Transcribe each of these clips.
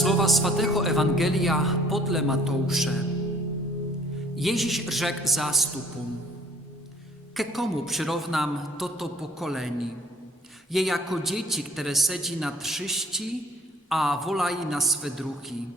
Słowa swatego Ewangelia podle Matousze. Jeziś rzekł zastupom. Ke komu przyrównam to to pokolenie? Je jako dzieci, które sedzi na trzyści, a wolai na swe drugi.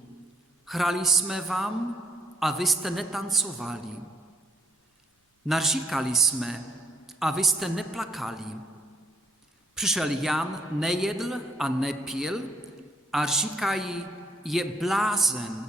Chraliśmy wam, a wyste nie tancowali. Narzikaliśmy, a wyste nie plakali. Przyszedł Jan, nie jedl, a nie pił, a je blazen.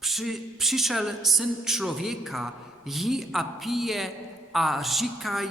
Przy, przyszedł Syn Człowieka, ji a pije, a rzekaj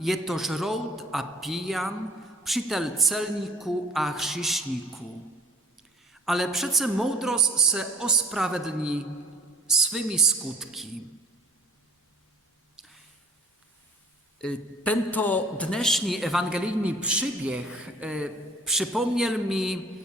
je to żrołd, a pijan, przytel celniku, a chrzyśniku. Ale przece mądrość se osprawiedlni swymi skutki. Tento dnešní ewangelijny przybieg y, przypomniał mi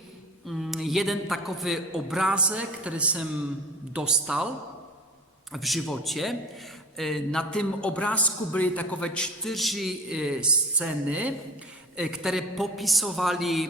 jeden takowy obrazek, który jsem dostal w żywocie. Y, Na tym obrazku były takowe cztery y, sceny, y, które popisowali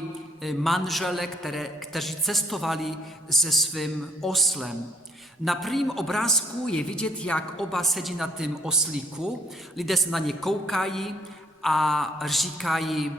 manżele, które, którzy cestowali ze swym oslem. Na prvním obrázku je vidět, jak oba sedí na tym osliku, lidé se na ně koukají a říkají,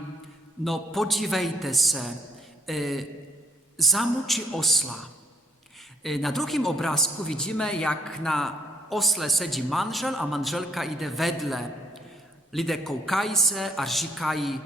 no podívejte se, zamuči osla. Y, Na drugim obrázku widzimy, jak na osle sedí manžel a manželka jde vedle. Lidé koukají se a říkají,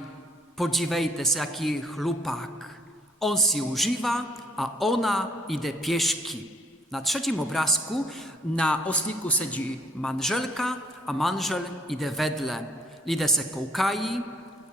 podívejte se, jaký chlupák. On si užívá a ona jde pěšky. Na trzecim obrazku na osliku sedzi manżelka, a manżel idzie wedle. Lidę se kołkai,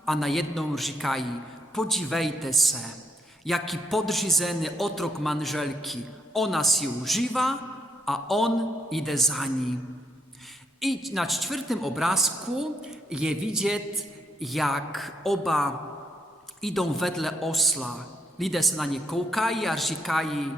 a na jedną rzekai. Podziwejte se, jaki podrzizeny otrok manżelki. Ona si używa, a on idzie za nim. I na czwartym obrazku je widzieć, jak oba idą wedle osla. Lidę se na nie kołkai, a rzekai,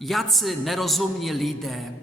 jacy nerozumni lidé.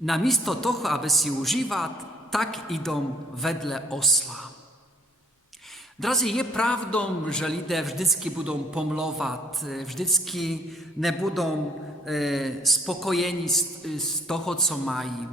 Namísto toho, aby si užívat, tak idą wedle osla. Drazí, je pravdou, že lidé vždycky budou pomlouvat, vždycky nebudou e, spokojeni z, z toho, co mají.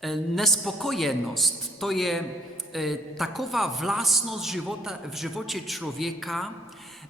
E, nespokojenost to je e, taková vlastnost života, v životě člověka,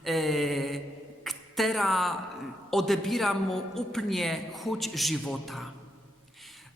e, która odebiera mu úplně chuť života.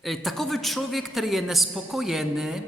E, Takowy człowiek, który jest niespokojny,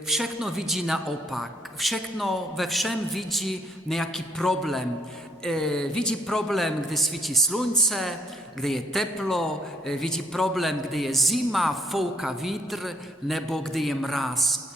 e, všechno widzi naopak. Všechno we wszem widzi niejaki problem. E, Widzi problem, gdy świeci słońce, gdy jest teplo, widzi problem, gdy jest zima, fołka witr, nebo gdy jest mraz.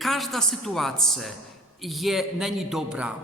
Każda sytuacja je, není dobra.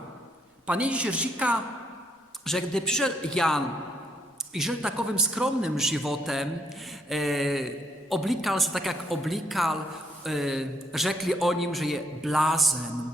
Pan Jezus że gdy przyszedł Jan i żył takowym skromnym żywotem, e, oblikał się tak jak oblikał, e, rzekli o nim, że je blazen.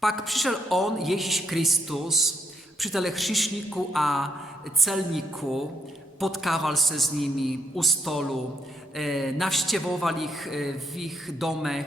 Pak przyszedł on, Jezus Chrystus, przy tele chrzyśniku a celniku, podkawał się z nimi u stolu, e, nawściewował ich e, w ich domach,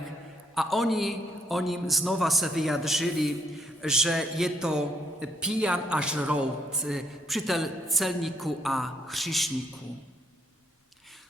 a oni o nim znowu se wyjadrzyli, że je to pijan a żrołd, e, przy tel celniku a chrzyśniku.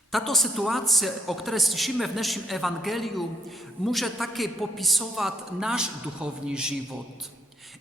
Tato sytuacja, o której słyszymy w naszym Ewangeliu, może takie popisować nasz duchowny żywot.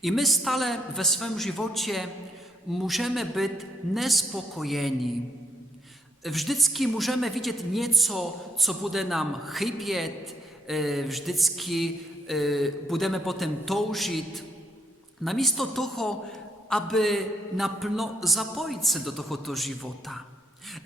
I my stale we swym żywocie możemy być niespokojeni. Wżdycky możemy widzieć nieco, co bude nam chybieć, e, wżdycky e, budemy potem toużyć. Namiesto toho, aby naplno zapojić się do to żywota.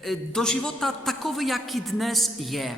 E, Do żywota takowy, jaki dnes je. E,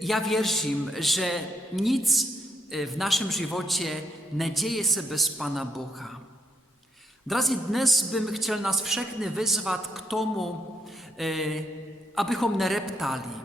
Ja wierzim, że nic e, w naszym żywocie nie dzieje się bez Pana Boga. Drazí, dnes bym chciał nas všechny wyzwać k tomu, abychom nereptali,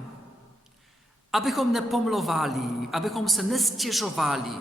abychom nepomlowali, abychom se nestěžovali,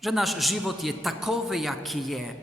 że nasz żywot jest takowy, jaki je.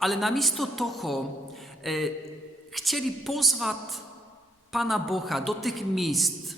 Ale namiesto toho e, chcieli pozwać Pana Boga do tych miejsc,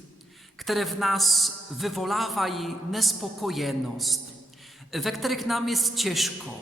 które w nas wywoławają nespokojeność, we których nam jest ciężko.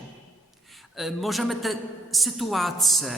E, Możemy te sytuacje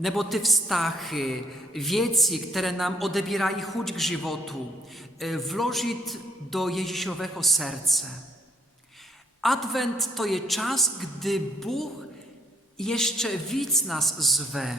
nebo ty vztahy, věci, které nám odebírají chuť k životu, eh, vložit do Ježíšového srdce. Advent to je čas, kdy Bůh ještě víc nás zve,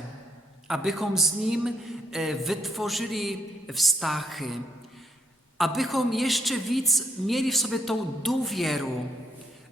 abychom s ním eh, vytvořili vztahy, abychom ještě víc měli v sobě tou důvěru,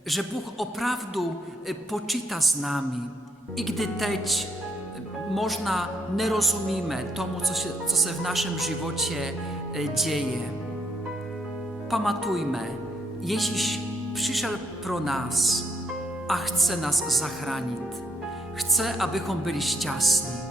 že Bůh opravdu eh, počítá s námi, i kdy teď eh, možná nerozumíme tomu, co se, co v našem životě eh, děje. Pamatujme, Ježíš přišel pro nás a chce nás zachránit. Chce, abychom byli šťastní.